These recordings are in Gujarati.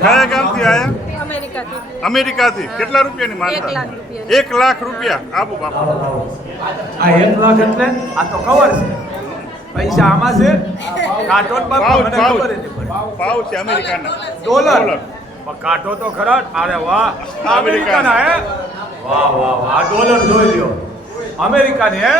કયા ગામથી આયા? અમેરિકાથી. અમેરિકાથી. કેટલા રૂપિયાની એક માનતા લાખ રૂપિયા એક લાખ રૂપિયા. આપો બાપા. આ એક લાખ એટલે આ તો કવર છે. પૈસા આમાં છે. કાટોટ બાપા મને ખબર નથી પડી છે અમેરિકાના. ડોલર. પણ કાંટો તો ખરા અરે વાહ. અમેરિકાના. હે? વાહ વાહ વાહ. ડોલર જોઈ લ્યો. અમેરિકાની હે?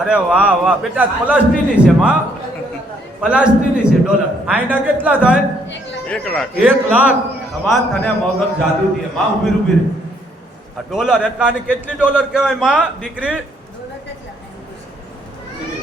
અરે વાહ વાહ. બેટા પ્લાસ્ટિકની છે માં. પ્લાસ્ટિકની છે ડોલર. આઈના કેટલા થાય? એક લાખ. એક લાખ. તમાર તને મગજ જાદુ દે માં ઊભી ઊભી. આ ડોલર એટલે આની કેટલી ડોલર કહેવાયમાં દીકરી?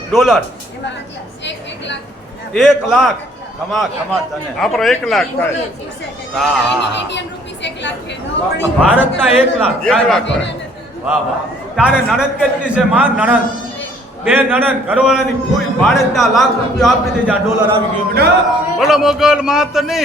ડોલર. એક લાખ. ખમા ખમા તને. આપણો એક લાખ થાય. હા, ભારતના એક લાખ. વાહ વાહ. તારે નણંદ કેટલી છે માં? નણંદ. બે નણંદ ઘરવાળાની કોઈ ભારતના લાખ રૂપિયા આપી દેજે, આ ડોલર આવી ગયું. બેટા બોલો મોગલ માતની